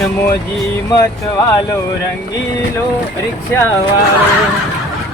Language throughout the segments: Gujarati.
મનમોજી મત વાલો રંગીલો રિક્ષા વાળો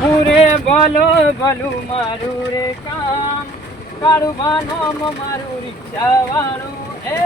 હું બોલો, ભલું મારું રે કામ. કાળું બાનોમ મારું રિક્ષા વાળો એ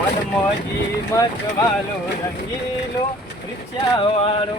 મનમોજી મત વાલો રંગીલો રિક્ષા વાળો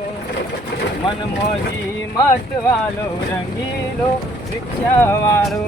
મનમોજી મત વાલો રંગીલો રિક્ષા વાળો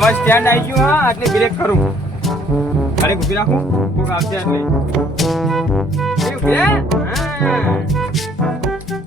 બસ સ્ટેન્ડ આવી ગયું હા, આટલે બ્રેક કરું. અરે ઊભી રાખું કોક આવશે એટલે.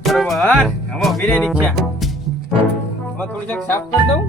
બરોબર. હવે ઊભી રહી રિક્ષા હવે થોડી જક સાફ કરી દઉં.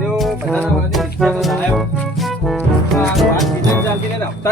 જો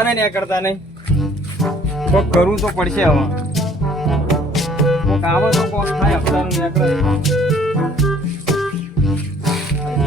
નહીં કરતા નહીં. કોક કરવું તો પડશે હવે. કોક આવે તો કોક થાય, હપ્તાનું ન્યા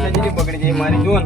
પૈસા જેટલી જાય, મારી જોન.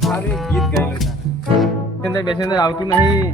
તો ગીત ગાયેલું અંદર આવતું નહીં.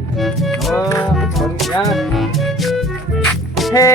હે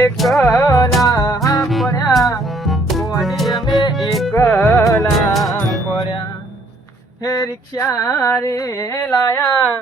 એકલા પડ્યા, કોની અમે એકલા પડ્યા? હે રિક્ષા રે લાયા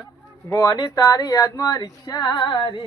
ગોડી તારી યાદમાં રિક્ષા રે.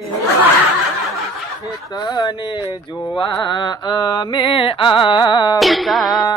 તને જોવા અમે આવતા.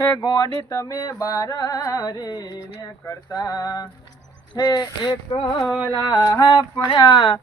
હે ગોડ, તમે બાર રે કરતા. હે એકલા પડ્યા.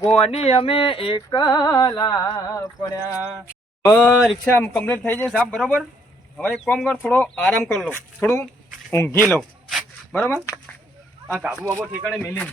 ગોડી, અમે એકલા પડ્યા. રિક્ષા કમ્પ્લીટ થઈ જાય સાહેબ બરોબર? હવે એક કામ કર, થોડો આરામ કરી લો. થોડું ઊંઘી લઉં બરોબર? આ કાબુ બાબુ ઠેકાણે મેલી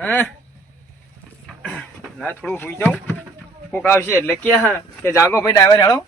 હા. ના, થોડું સુઈ જાઉં. કોક આવશે એટલે કે, હા, કે જાગો ભાઈ ડ્રાઈવર હેડો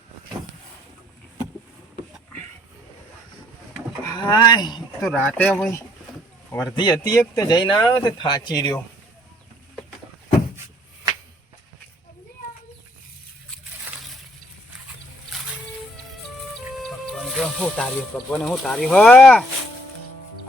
હાય, તો રાતે ભાઈ વર્ધી હતી એક, તો જઈને આવ્યો તો થાચી રહ્યો. હું તારી, ભગવાને હું તારી, હો.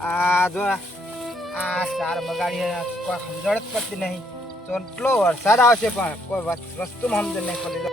આ જો, આ સાર બગાડી કોઈ સમજણ જ પડતી નહીં. તો એટલો વરસાદ આવશે પણ કોઈ વસ્તુ સમજણ નહીં પડતી.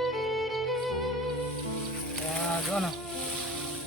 આ જો ને,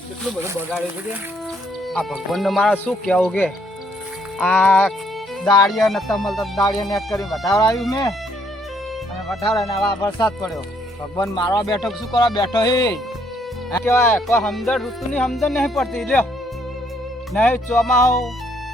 કેટલું બધું બગાડ્યું છે આ ભગવાનને મારે શું કહેવું કે? આ દાળિયા નતા મળતા દાળિયા નેટ કરી વધારાવ્યું મેં. અને વધારે આવા વરસાદ પડ્યો. ભગવાન મારવા બેઠો શું કરવા બેઠો હે? કહેવાય, કોઈ સમજણ ઋતુની સમજણ નહીં પડતી. લ્યો. નહીં ચોમાહો,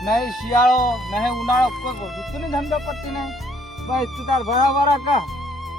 નહીં શિયાળો, નહીં ઉનાળો, કોઈ ઋતુની સમજણ પડતી નહીં. બસ તું તાર બરાબર કહ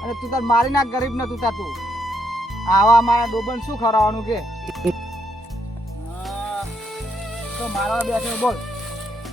અને તું તાર મારી નાખ ગરીબ ને તું તાર તું. આવા મારા ડોબન શું ખરાવાનું કે? તો મારા બેઠો બોલ.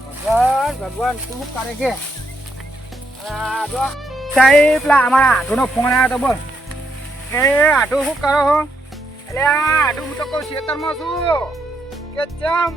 ભગવાન ભગવાન, શું કરે કે? સાહેબ પેલા અમારા આટુનો ફોન આવ્યો તો બોલ. એ આટુ શું કરો હો? એટલે આ આટુ હું તો કહું, ખેતરમાં છું. કે ચમ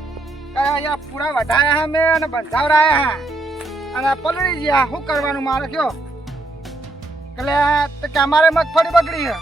કે અહીંયા પૂરા વઢાયા મેં અને બંધાવરાયા હા. અને પલળી ગયા શું કરવાનું મારે કયો? એટલે કે અમારે મગફળી બગડી છે.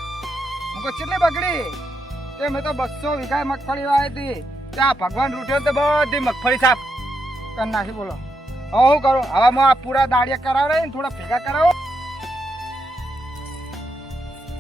હું કહું કેટલી બગડી? તે મેં તો બસો વીઘા મગફળી વાવી હતી. ત્યાં ભગવાન રૂઠ્યો તો બધી મગફળી સાફ કરી નાખી, બોલો. હવે શું કરું? હવે હું પૂરા દાડિયા કરાવે ને થોડા ભેગા કરાવો.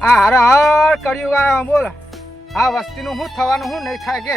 આ હર હર કર્યું હા બોલ. આ વસ્તીનું શું થવાનું, શું નહીં થાય કે?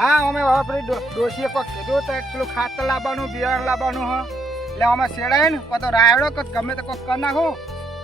હા, અમે હવે ડો- ડોશીએ કોક કીધું તો પેલું ખાતર લાવવાનું, બિયારણ લાવવાનું, હ. એટલે અમે શેડાય ને તો રાયડો કે ગમે તો કોઈ કરી નાખો.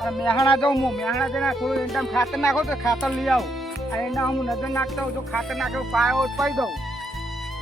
અને મેહાણા જાઉં હું, મેહાણા જઈને થોડું એકદમ ખાતર નાખો તો ખાતર લઈ આવું. આ ઈંડા હું નજર નાખતા હોઉં જો ખાતર નાખ્યું, પાયો પાઈ દઉં.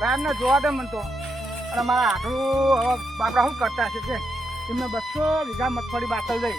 રામને જોવા દે મને તો. અને મારા આટલું હવે બાપડા શું કરતા છે કે? એમને બસો વીઘા મગફળી બાતલ જઈ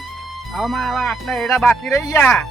હવે મારા આટલા એડા બાકી રહી ગયા.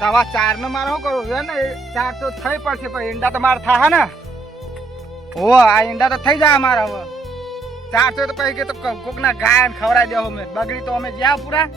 તો હવે ચારનો મારે શું કરવું? છે ને ચાર તો થઈ પડશે, પણ ઈંડા તો મારે થાય ને. ઓ આ ઈંડા તો થઈ જાય અમારા હવે. ચાર તો પછી કે તો કોક કોકના ગાય ખવડાવી દેવો અમે બગડી તો અમે જ્યાં પૂરા.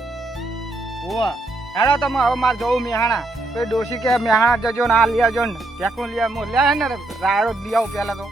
ઓ હેડો તમે હવે મારે જવું મેહાણા. એ ડોશી કે મેહાણા જજો ને આ લઈ આવજો ને. ટેકનું લઈ આવ. લે ને રાયડો લઈ આવું પહેલાં તો.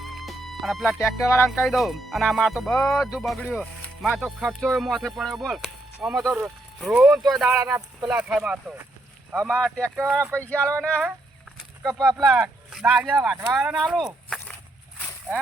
અને પેલા ટ્રેક્ટર વાળાને કહી દઉં. અને આ મારે તો બધું બગડ્યું મારે તો ખર્ચો માથે પડ્યો, બોલ. અમે તો રોન તો દાડાના પેલા થાય મારે તો. હવે મારા ટ્રેક્ટર વાળા પૈસા આલવાના હે. કે પેલા દાળિયા વાટવા વાળાને આલું. હે?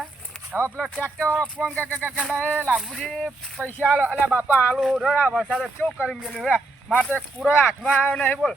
હવે પેલો ટ્રેક્ટર વાળો ફોન કે લે લાભુજી પૈસા આલો. અલ્યા બાપા, આલુ રડા વરસાદ કેવું કરી ગયેલું હે? મારે તો પૂરો હાથમાં આવ્યો નહીં, બોલ.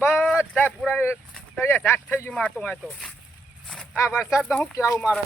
બધા પૂરા તળિયા ઝાટ થઈ ગયું મારતો હોય તો. આ વરસાદ શું કહેવું મારે?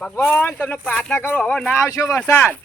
ભગવાન, તમને પ્રાર્થના કરો, હવે ના આવશો વરસાદ.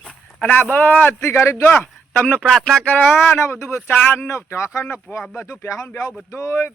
અને આ બધી ગરીબ જો, તમને પ્રાર્થના કરો અને બધું ચાર ને ઢોકર ને બધું પહેવું બેહું બધું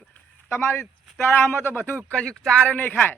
તમારી તરાહમાં તો બધું કશું ચારે નહીં ખાય.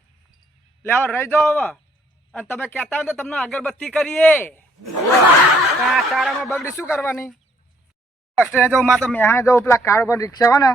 હવે રહી જાઓ હવે. અને તમે કહેતા હોય તો તમને અગરબત્તી કરીએ. ચારામાં બગડી શું કરવાની? સ્ટેને જવું માં તો મેહાણે જવું પેલા કાળો પણ રિક્ષા હોય ને,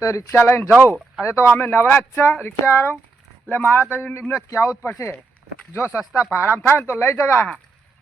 તો રિક્ષા લઈને જાઉં. અને તો અમે નવરાજ છે, રિક્ષાવાળો. એટલે મારે તો એમને કહેવું જ પડશે. જો સસ્તા ભાડામાં થાય ને તો લઈ જવા હા.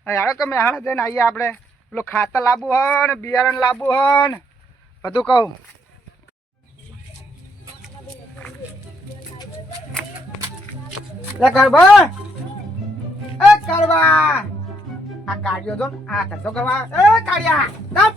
યાર કે મહેણા જઈને આવીએ આપણે. પેલું ખાતર લાવવું હોય ને, બિયારણ લાવવું હોય ને, બધું કહું. લે એ કરવા. આ કાઢ્યો તો આ ધંધો કરવા. એ કાઢ્યા તપ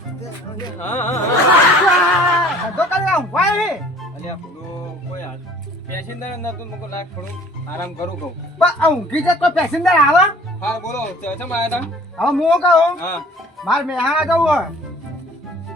ધંધો કરવા હે. અલ્યા પેલું કોઈ હાલ પેસેન્જર નતું મુકો લાગ થોડું આરામ કરું કહું. પણ ઊંઘી જતો પેસેન્જર આવે? હા બોલો ચમ આયા તા હવે હું કહું? હા. માર મેહાણા જવું હોય.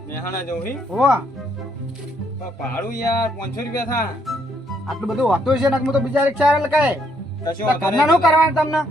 મેહાણા જવું હી? હો ભાડું યાર પાંચસો રૂપિયા થા આટલું બધું હોતું છે ને હું તો બીજા રિક્ષા લગાય કશું તો વાંધો ઘરના નહીં. શું કરવાનું તમને?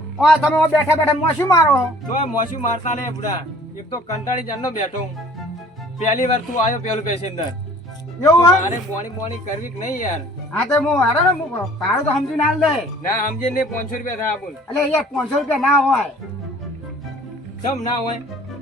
તમે બેઠા બેઠા મોશું મારો તો મોશું મારતા ને બુડા? એક તો કંટાળી જાનનો બેઠો હું. પહેલી વાર તું આવ્યો પેલું પેસેન્જર એવું મારે બોણી બોણી કરવી કે નહીં યાર? હા તો હું હારે ને હું ભાડું તો સમજી ના લે. ના સમજી ને પાંચસો રૂપિયા થા બોલ. અલે યાર રૂપિયા ના હોય. સમ ના હોય?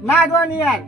ના જો ને યાર.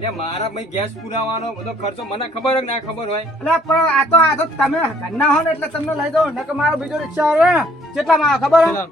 એટલે મારા ભાઈ ગેસ પુરાવાનો બધો ખર્ચો મને ખબર હોય ના ખબર હોય? એટલે પણ આ તો આ તો તમે ઘરના હો ને એટલે તમને લઈ દઉં ને કે મારો બીજો રિક્ષા આવે ને કેટલામાં આવે ખબર હે?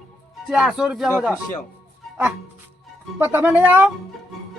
ચારસો રૂપિયા બધા પણ તમે નહીં આવો?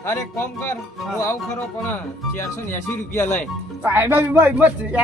અરે કોમ કર હું આવું ખરો પણ ચારસો ને એસી રૂપિયા લઈ.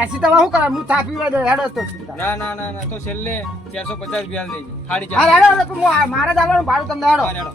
એસી તમે શું કરે હું થાપી હેડો તો ના ના ના ના તો છેલ્લે ચારસો પચાસ રૂપિયા લઈ સાડી હા હેડો હું મારે જ આવવાનું ભાડું તમને હેડો. હા, લેડો.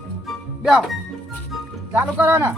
બેહો. ચાલુ કરો ને.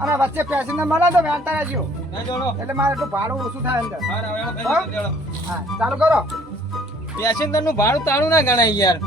અને વચ્ચે પેસેન્જર મળે તો વેણતા રહેજો. એટલે મારે એટલું ભાડું ઓછું થાય અંદર. હા, ચાલુ કરો. પેસેન્જરનું ભાડું તાળું ના ગણાય યાર.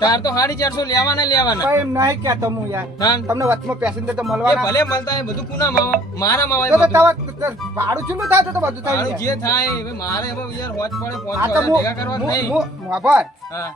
ચાર તાર તો સાડી ચારસો લેવાના લેવાના. એમ નહીં કેતો હું યાર. તમને વચમાં પેસેન્જર તો મળવા ભલે મળતા હોય બધું કુના માવા? મારા માવા તો તમે ભાડું ચૂલું થાય તો બધું થાય જે થાય હવે મારે હવે યાર હોજ પડે હજાર ભેગા કરવા નહીં. હું આભાર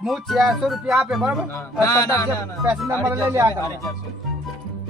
હું ચારસો રૂપિયા આપે બરાબર. પેસેન્જર મળે લઈ લે આ ચારસો,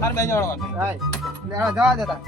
હાર ચારસો. બે જણો વાંધો. હાય. જવા દેતા.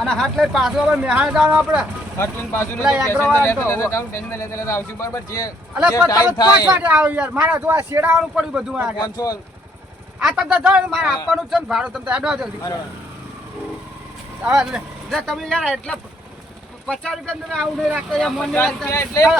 અને હાથ લઈ પાછું આપણે મેહાણ જવાનું આપણે. ખર્ચ લઈને પાછું પેલા એગ્રોવાળા પેસેન્જર લેતા લેતા જાઉં, પેસેન્જર લેતા લેતા આવશું. બરાબર જે અલે પણ તમે પાંચ વાગે આવો યાર. મારા જો આ શેડાવાનું પડ્યું બધું આ આ તમને મારે આપવાનું છે ને ભાડું. તમને એડવા જલ્દી. હવે લે, લે તમે યાર એટલે પચાસ રૂપિયા તમે આવું નહીં રાખતા યાર મન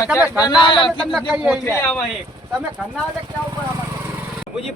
તમે- ઘરના આવો તમને કહીએ. તમે ઘરના આવો કેવું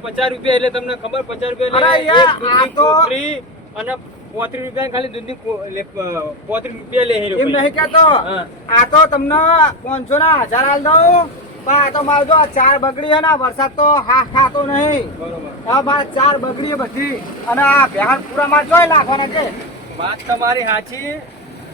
પચાસ રૂપિયા એટલે તમને ખબર પચાસ રૂપિયા એટલે એક દૂધની આ અને પોત્રીસ રૂપિયા ખાલી દૂધની પોત્રીસ રૂપિયા લે એમ નહીં કેતો આ તો તમને પાંચસો ના હજાર આલ દઉં. પણ આ તો મારે જો આ ચાર બગડી હે ને વરસાદ તો હા ખાતો નહીં. બરોબર. હવે મારે ચાર બગડી હે બધી. અને આ બિહાર પૂરા મારે જોઈ નાખવાના છે. વાત તમારી સાચી.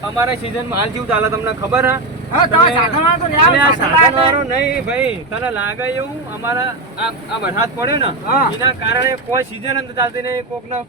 અમારા સિઝનમાં હાલ જેવું ચાલે તમને ખબર હે? હા નહીં ભાઈ. તને લાગે એવું? અમારા આ વરસાદ પડ્યો ને હા. એના કારણે કોઈ સિઝન અંદર ચાલતી નહીં કોક ના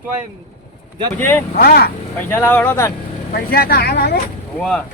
હા. પૈસા તાન? પૈસા તો હાલ હાલો. હોવા.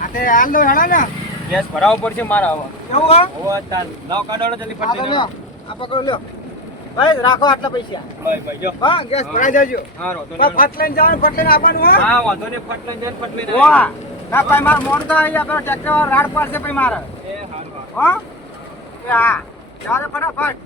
આ હાલ દો હેડો ને. ગેસ ભરાવો પડશે મારા હવે. એવું હા? હોવા તાન લાવ કાઢો જલ્દી આ તો આ પકડો લ્યો ભાઈ રાખો આટલા પૈસા. ભાઈ ભાઈ જો. હા ગેસ ભરાઈ જજો હા ફટ લઈને જવાનું ફટ લઈને આપવાનું હા. હા વાંધો નહીં ફટ લઈને જઈને ફટ લઈને વાહ ના ભાઈ મારે મોડું થાય અહીંયા પેલો ટ્રેક્ટર વાળો રાડ પાડશે મારે. એ હારું. હા? હા. ફટાફટ.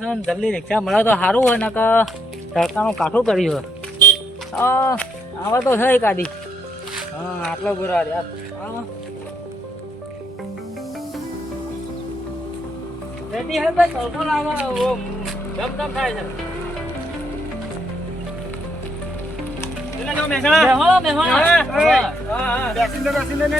પીઓ જલ્દી રિક્ષા મળે તો સારું હોય ને કે તડકાનું કાઠું કર્યું હોય. આવા તો છે કાઢી હા આટલો બુરા યાર રેડી હે ભાઈ તડકો લાગે થાય છે.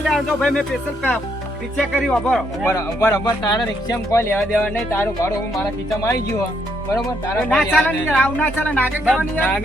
આવજો ભાઈ મેં સ્પેશિયલ રિક્ષા કરી વાપરો ઊભા રહો, ઊભા રહો, તારા રિક્ષામાં કોઈ લેવા દેવા નહીં તારું ભાડું હું મારા ખીચામાં આવી ગયો હો. બરોબર તારા ના ચાલે નહીં આવ ના ચાલે નાગા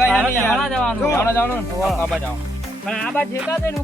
યાર. મહેસાણા જવાનું. જવાનું આબા જાવનું.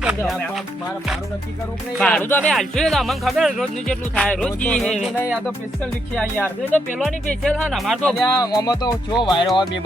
ભાડું નક્કી કરવું કે ભાડું તો અમે હાલશું તો અમને ખબર રોજનું જેટલું થાય રોજ રોજ તો- છે. રોજ નહીં, આ તો special રિક્ષા યાર તો પેલોની પેશલ છે ને અમારે તો અમે તો છો વાયરો બે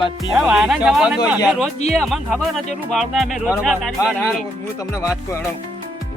જવાના યાર. રોજ જઈએ અમને ખબર ના જેટલું ભાડું અમે રોજ ના તારી હા, હા. હું તમને વાત કહું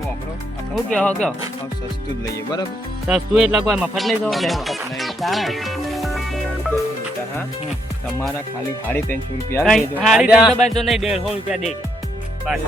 કહો, હું સસ્તું લઈએ બરાબર? સસ્તું એટલે કોઈ મફત લઈ જાવ લે નહીં. તારે હા હમ. તમારા ખાલી સાડી ત્રણસો રૂપિયા. હારી ત્રણસો બારસો નહીં દેડસો રૂપિયા દે. બસ.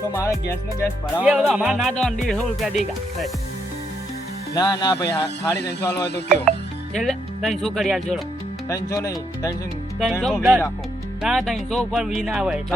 તો મારે ગેસ નો ગેસ એ બધું અમારે ના દો દેડસો રૂપિયા દે. ના ના ભાઈ સાડી ત્રણસો વાળો હોય તો કયો? એટલે ત્રણસો કરી આલ જોડો. ત્રણસો નહીં ત્રણસો ત્રણસો. રાખો. ના ત્રણસો ઉપર વી ના હોય તો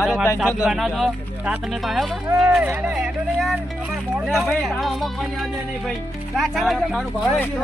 તમે પાછો હેડો, હેડો ને યાર, તમારે મોડું અલ્યા, ભાઈ યાર. તારા કોઈ લેવા નહીં ભાઈ. ના, ચાલો, ચાલો. તારું ભાડું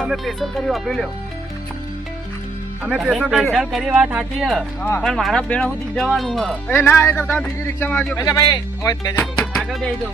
અમે કર્યું. કરી વાત સાચી છે પણ મારા બેણા સુધી જવાનું હે. એ ના એ તો તમે બીજી રિક્ષામાં આવજો. એટલે ભાઈ ઓય બેજો આગળ બેહી દો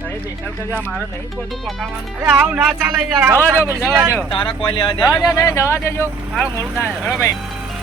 તારે તમે special મારે નહીં બધું પકાવવાનું. અરે આવું ના ચાલે યાર જવા દો જવા દો. તારા કોઈ લેવા દે જવા દે નહીં. નહીં, જવા દેજો. મારું મોડું થાય ભાઈ.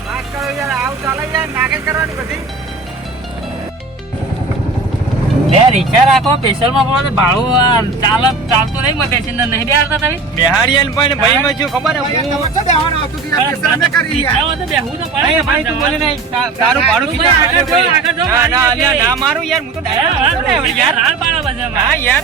વાત કરો યાર આવું ચાલે યાર નાગે કરવાની બધી લે રિક્ષા રાખો સ્પેશિયલ પડો ભાડું આ ચાલે ચાલતું નહીં નહીં બેહારતા તમે બિહારીયન પણ ભાઈ માં શું ખબર યાર, હું તમારે શું બેહવાનું આવતું હતું યાર? special કરી યાર. તો બેહવું તો પડે ભાઈ ભાઈ તું બોલે નહીં તારું ભાડું તું આગળ જો, આગળ જો, ના ના મારી અલ્યા, જગ્યાએ. ના મારું યાર હું તો ને, યાર, યાર રાડ પાડો હા યાર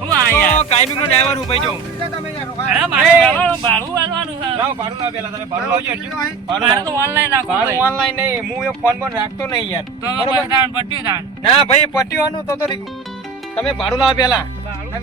હું આ યાર. તો નો ડ્રાઈવર હું જો તમે યાર. ભાડું-. લાવો ભાડું લાવો પેલા તમે ભાડું લાવજો ભાડું તો લાવો. online ભાડું ઓનલાઈન નહીં હું એ ફોન પણ રાખતો નહીં યાર બરોબર પટ્યું. ના ભાઈ પટ્ટીવાનું તો તો. તમે ભાડું લાવો પેલા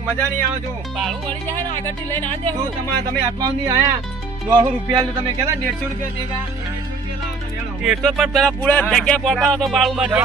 મજા નહીં આવજો ભાડું વળી જાય ને આગળથી લઈને આ શું દેવું. તમારે તમે આટલા સુધી આયા દોઢસો રૂપિયા તમે કહેતા દેડસો રૂપિયા દેગા દેડસો રૂપિયા લાવો તો લેણો. એટલો પણ પેલા પૂરા જગ્યા પહોંચાડો તો ભાડું મળશે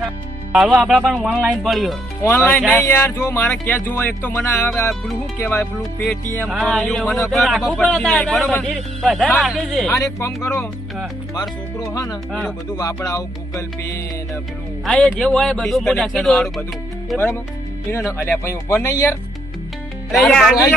ના, ભાડું આપણા પણ ઓનલાઈન પડ્યો. ઓનલાઈન નહીં યાર જો મારે કેશ જોવો એક તો મને આવે આ પેલું શું કહેવાય? પેલું પેટીએમ મને બરોબર. હા, એક કામ કરો. મારો છોકરો હે ને બધું એનું બધું વાપરાવ ગૂગલ પે ને પેલું હા એ જે હોય બધું મને નાખી દો. બધું. બરાબર? એને ને અલ્યા ભાઈ ઉપર નહીં યાર. આવી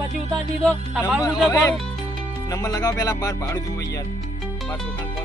પછી નંબર લગાવો પેલા બાર ભાડું જોવો યાર. મારા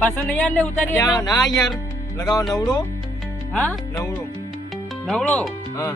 પૂછી નહીં યાર ને ઉતારીએ ના યાર લગાવો નવડો. હા? નવડો. નવડો? હા.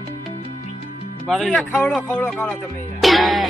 બારે ખવડો ખવડો તમે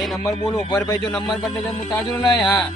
એ. નંબર બોલો ઉપર જો નંબર પર દે હું તાજો લાય હા.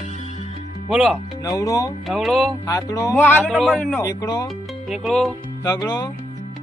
બોલો. નવડો નવડો. હાથડો હું હાલો આટલો. નંબર એનો. એકડો એકડો. તગડો.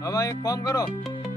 હવે એક કામ કરો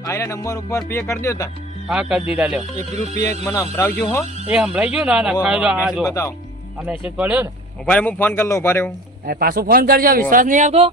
આયરા નંબર ઉપર પે કરી દો તા હા કરી દીધા લ્યો. એ પેલું પે મને સંભળાવજો હો. એ સંભળાઈ ગયો? ના ના ઓહો, આ જો. બતાવો. આ મેસેજ પડ્યો ને? ઊભા હું ફોન કરી લઉં ઊભા હું. એ પાછું ફોન કરજો વિશ્વાસ નહીં આવતો?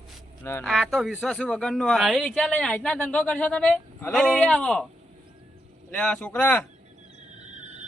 ના ના. આ તો વિશ્વાસ વગર નો આવી વિચાર લઈને આજના ધંધો કરશો તમે? હો. લે આ છોકરા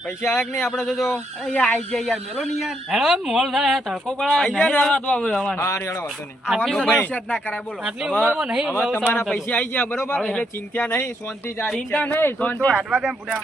પૈસા આયા કે નહીં આપણે જોજો? અરે યાર, આઈ જાય યાર, મેલો નહીં યાર. હેડો મોલ થાય તડકો પડે આઈ નહીં આવા તો હવે અમારે. હા રેડો વાંધો નહીં. આટલી બધી- ના કરાય, બોલો. આટલી ઉંમરમાં નહીં હવે તમારા પૈસા આઈ ગયા બરોબર? એટલે ચિંતા નહીં શાંતિ જ આ ચિંતા નહીં શાંતિ. તો દેમ દે બુડા.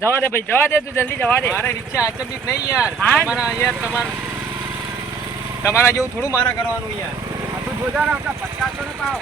જવા દે ભાઈ જવા દે તું જલ્દી જવા દે. મારે રિક્ષા આચંબિત નહીં યાર. હા? તમારા યાર તમારા તમારા જેવું થોડું મારા કરવાનું યાર. તું જોજા ને, આપણા પચાસો ને પાવ.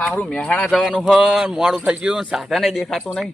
હારું મહેણા જવાનું હોય મોડું થઈ ગયું સાધને દેખાતું નહીં.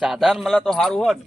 સાધન મળે તો સારું હોત.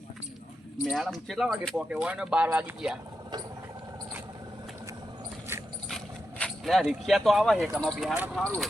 મહેણા કેટલા વાગે પોકે હોય ને બાર વાગી ગયા. લે રિક્ષા તો આવે છે કમા બિહાર સારું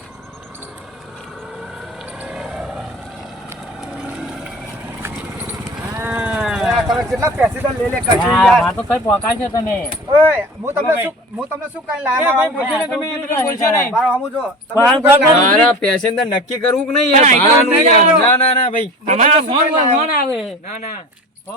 તમે કેટલા પેસેન્જર લે લે કરશો યાર? આ તો કઈ પોકાય છે તમે ઓય, હું તમને શું હું તમને શું કઈ લાયા ભાઈ તમે બોલશો નહીં. મારા હમું જો? મારા પેસેન્જર નક્કી કરવું કે નહીં યાર. ના ના ના ભાઈ તમારા ફોન ફોન આવે ના ના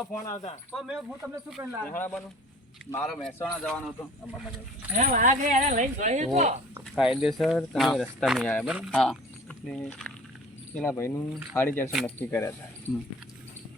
ફોન આવતા તો મેં- હું તમને શું કઈ લાયા? મારો મહેસાણા જવાનું હતું. હે, લઈને. કાયદેસર તમે રસ્તા નહીં આવ્યા બરાબર? હા. એટલે પેલા ભાઈનું સાડી ચારસો નક્કી કર્યા હતા.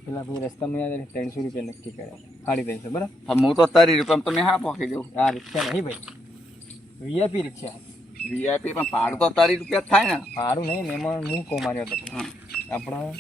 પેલા ભાઈ રસ્તામાં આવ્યા ત્રણસો રૂપિયા નક્કી કર્યા સાડી ત્રણસો બરાબર? હા, હું તો તારી રૂપિયા તમે હા પહોંચી જવું આ રિક્ષા નહીં ભાઈ. વીઆઈપી રિક્ષા. વીઆઈપી પણ ભાડું તો તારી રૂપિયા જ થાય ને. ભાડું નહીં મહેમાન હું કહું માર્યો હતો. હા. આપણા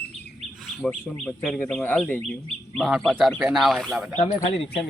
બસો પચાસ રૂપિયા તમે હાલ દઈ ગયું બહાર પચાસ રૂપિયા ના આવે એટલા બધા. તમે ખાલી રિક્ષા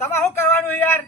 તમારે શું કરવાનું યાર?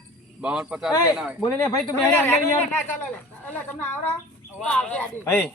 બાવન પચાસ રૂપિયા બોલે ને ભાઈ તું તમે બેહી અંદર યાર ચાલો લે. એટલે તમને આવરા? ભાઈ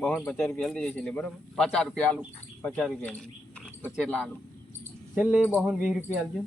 બહુ પચાસ રૂપિયા લઈ છે બરાબર. પચાસ રૂપિયા આલુ. પચાસ રૂપિયા પછી આલું. છેલ્લે બાવન વીસ રૂપિયા આલજો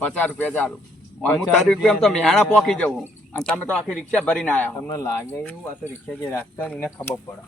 પચાસ રૂપિયા ચાલુ હું તારી રૂપિયા તો રૂપિયા પોકી જવું અને તમે તો આખી રિક્ષા ભરીને આવ્યા તમને લાગે એવું આ તો રિક્ષા જે રાખતા ને એને ખબર પડે.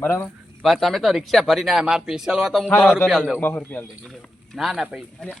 બરાબર? પણ તમે તો રિક્ષા ભરીને આવ્યા મારા હોય તો હું રૂપિયા દઉં. બહુ રૂપિયા આલ ના ના ભાઈ.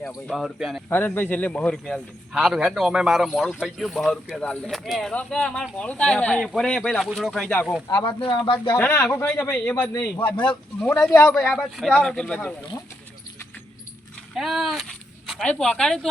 રૂપિયા અરે ભાઈ છેલ્લે બહુ રૂપિયા સારું હેડ અમે મારે મોડું થઈ ગયું બસો રૂપિયા ચાલ લે એ હેડો કે અમારે મોડું થાય છે. ભાઈ ભાઈ લાપુ થોડો ખાઈ જા આ બાદ ને આ બાદ બેહો. ના ના આખો ખાઈ જા ભાઈ એ બાદ નહીં. હું નહીં ભાઈ આ ભાઈ, તું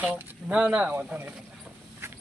તો ના ના વાંધો નહીં.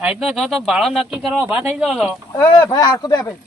આયતો જો તો ભાડો નક્કી કરવા ઊભા થઈ જાવ છો. એ ભાઈ હારખું બે ભાઈ.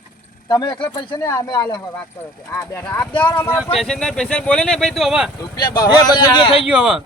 તમે એકલા પૈસા ને અમે આલે વાત કરો છો. આ બેઠા આપ દેવાનો અમારા પૈસા ને પૈસા બોલે ને ભાઈ તું હવે. રૂપિયા બે બસો બસો જે થઈ ગયો હવે.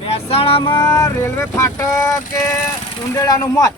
મહેસાણામાં રેલવે ફાટક કે ઉંદેડાનું મોત?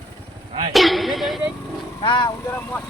હા ઉંદેડા મોત.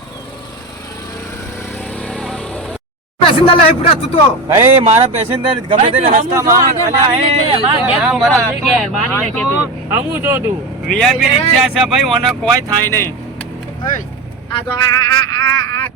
પેસેન્જર લઈ પૂરા તું તો. ભાઈ મારા પેસેન્જર ગમે તે રસ્તામાં હમું જો તું. વીઆઈપી રિક્ષા છે ભાઈ ઓને કોઈ થાય નહીં. આ તો આ આ આ આ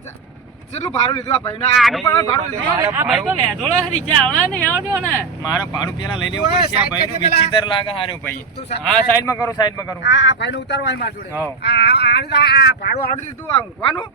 કેટલું ભાડું લીધું આ ભાઈને આનું પણ ભાડું લીધું. આ ભાઈ તો વેધોળો રીચા આવડા નહીં આવડ્યો ને મારા ભાડું પેલા લઈ લેવું પડશે. આ સાઈડ ભાઈ કરી દે વિચિત્ર લાગે હારું ભાઈ. હા સાઈડમાં કરું સાઈડમાં કરું. આ આ ભાઈને ઉતારવા હોય મારા જોડે. હાવ. આ આ આ- આ ભાડું આવડી લીધું આ ઊંઘવાનું?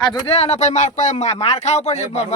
આ જોજે આના પછી માર પાસે માર ખાવો પડશે ભાડું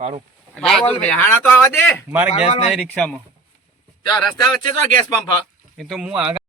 ભાડું. તું તો આવવા દે. મારે ગેસ નહીં રિક્ષામાં. ત્યાં રસ્તા વચ્ચે તો ગેસ પંપ એ તો હું આગળ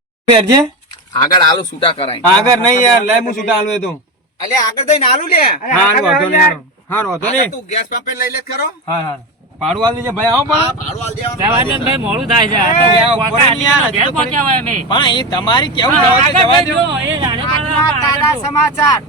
આગળ આલુ છૂટા કરાય આગળ નહીં યાર લે હું છૂટા આલું એ તો અલે આગળ થઈને આલુ લે. અરે વાંધો નહીં હા વાંધો નહીં. તું ગેસ પંપે લઈ લે ખરો. હા હા. ભાડું આલ દેજે ભાઈ આવો પણ. ભાડું આલ દેવાનું. જવા દે ભાઈ મોડું થાય છે. આ એ, તો આવો, પોકા પોરે નહીં આલી યાર, ઘેર હોય અમે. પણ એ તમારી કેવું જવા દે જવા દો. એ જો. સમાચાર.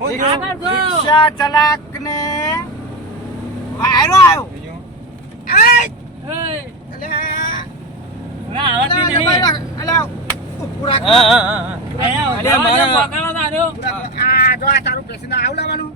રિક્ષા ચલાક ને વાયરો આવ્યો એ અલે, અલે, નહીં. અલે,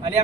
અલે,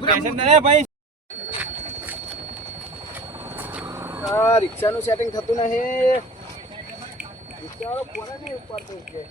નું સેટિંગ થતું નહીં રિક્ષાવાળો ફોને નહીં ઉપાડતો કે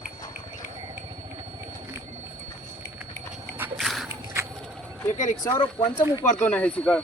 રિક્ષા રિક્ષાવાળો ફોન ઉપાડતો નહીં શીખર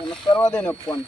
એને કરવા દે ને ફોન.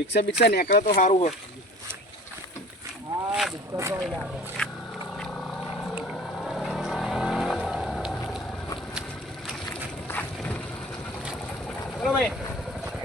રિક્ષા બિક્ષા નીકળે તો સારું હોય.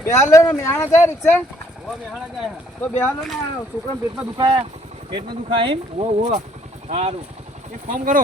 બેહાર લો ને મેહાણા જાય રિક્ષા? ઓ મેહાણા જાય. તો બેહાર લો ને છોકરા છોકરાને પેટમાં દુખાયા. પેટમાં દુખાય એમ? ઓ ઓ. સારું એક ફોન કરો.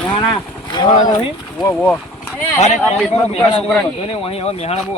મેહાણા મેહાણા ઓ. વો આ બહુ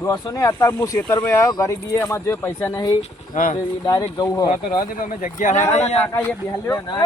દોઢસો ને અત્યારે હું ખેતરમાં આવ્યો ગરીબી એમાં જે પૈસા નહીં ડાયરેક્ટ જવું હોય. તો અમે જગ્યા ના, ના. ના?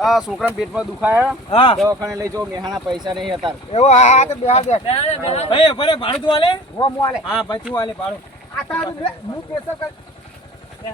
આ પેટમાં દુખાયા. દવાખાને લઈ જાઓ મેહાણા પૈસા નહીં અત્યારે. એવો હા હા, તો બેહાર દે બેહાડે, બેહાડે. ભાઈ ફરે ભાડું તું આલે? વો મોલે હા ભાઈ તું આલે ભાડું. આ તારું બે- હું પેસો કર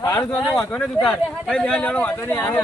ભાડું તું વાંધો નહીં તું ભાઈ બેહાડ લેવાનો વાંધો નહીં આલે.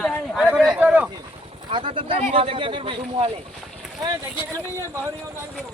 આ તો બેસો રો. આ તો તમે જગ્યા કર ભાઈ. બધું મોલે એ જગ્યા કર નહીં યાર, બહાર એવું ના કરો.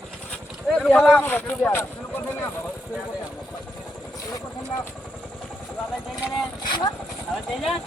એ બેહાર બધું બેહાર હવે જઈ જા.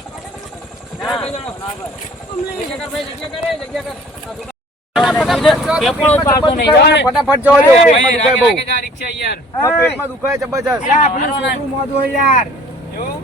ના, જઈ જાઓ. જગ્યા કર ભાઈ, જગ્યા કર, એ જગ્યા કર. ફટાફટ જવા દો ભાઈ, પેટમાં દુખાય યાર. જબરજસ્ત મોઢું યાર એવું?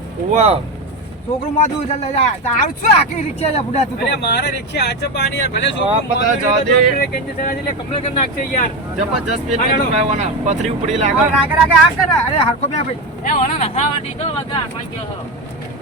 છોકરું દૂધ લઈ જાય તારું શું આખી રિક્ષા છે બુડા તું તો અરે મારે રિક્ષા આચે પાણી યાર ભલે હા, છોકરું પતા જા દે. તો કહીને જશે, એટલે કમળ કરી નાખશે યાર જબરજસ્ત પેટમાં દુખાવાના. પથરી ઉપડી લાગે રાગે રાગે આ કરે અરે હરખો બે ભાઈ એ ઓના નખાવા દીધો વગા, કોઈ કહો છો.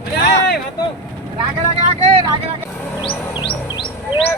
અરે, એ વાતો. રાગે રાગે આગે રાગે રાગે અલ્યા,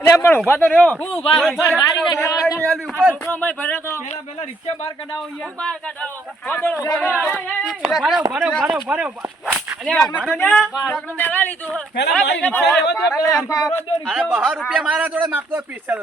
એટલે પણ ઊભા તો રહ્યો હું ઊભા ઊભા મારી નાખ્યો. ગાડી ઉપર. છોકરો અમે ભર્યો તો. પેલા પેલા રિક્ષા બહાર કઢાવો અહીંયા બહાર કઢાવો ને. કરવા દો અરે રિક્ષા. બહાર રૂપિયા મારા જોડે માગતો સ્પેશિયલ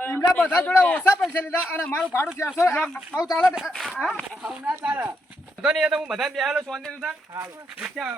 તો મારા એમના બધા જોડે ઓછા પૈસા લીધા અને મારું ભાડું ચારસો આવું ચાલે હા? આવું ના ચાલે. તો નહીં, તો હું બધાને બેહાડો, શાંતિથી ઉતાર. રિક્ષા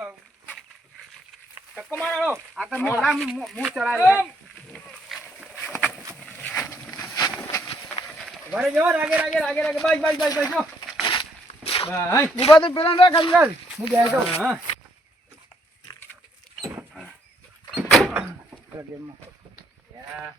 ચક્કો મારો આ તો મોઢા મુ- ચડાવી. વરે જો રાગે રાગે રાગે રાગે બસ બસ બસ બસ જો બસ હું બધું પેલા રાખ અંદર. હું બેસી હા ગેમમાં. ના આવડે તો મુંડા લઈ લઈને હેડ્યો આવો હા.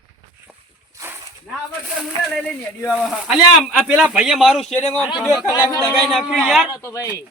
અલ્યા આ- પેલા ભાઈએ મારું શેરિંગ ઓમ વિડિયો કલાક દગાઈ નાખ્યું યાર. તો ભાઈ.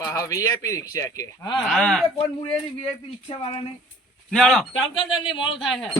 હા VIP રિક્ષા કે. હા. આ કોણ મુળેની VIP રિક્ષા વાળાને લે હાલો. ચાલતા જલ્દી મોડું થાય છે.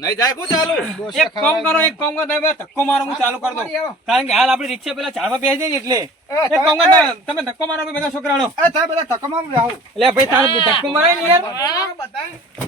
નહીં જાય કો ચાલુ? એક કામ કરો એક કામ કરો તમે ધક્કો મારો હું ચાલુ કરી દઉં. કારણ કે હાલ આપણી રિક્ષા પેલા ચારવા બેસી જઈએ એટલે. એક કામ તમે- કરો તમે ધક્કો મારો બધા છોકરાનો એ, તમે બધા ધક્કામાં બેહો. એટલે ભાઈ તારે ધક્કો મારે ને યાર?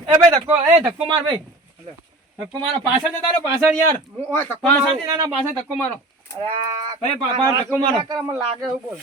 એ ભાઈ ધક્કો એ ધક્કો માર ભાઈ. ધક્કો મારો પાછળ જતા રહો પાછળ યાર પાછળથી નાના પાછળ ધક્કો મારો અરે પાપા ધક્કો મારો મને લાગે એવું બોલ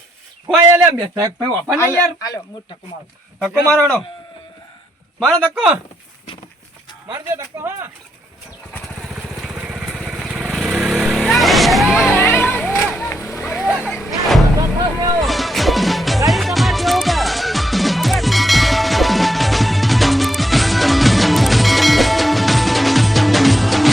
કોઈ એલે બે ધક ભાઈ વાપર નહીં યાર હાલો હું ધક્કો મારો ધક્કો મારો એનો મારો ધક્કો મારજો ધક્કો હા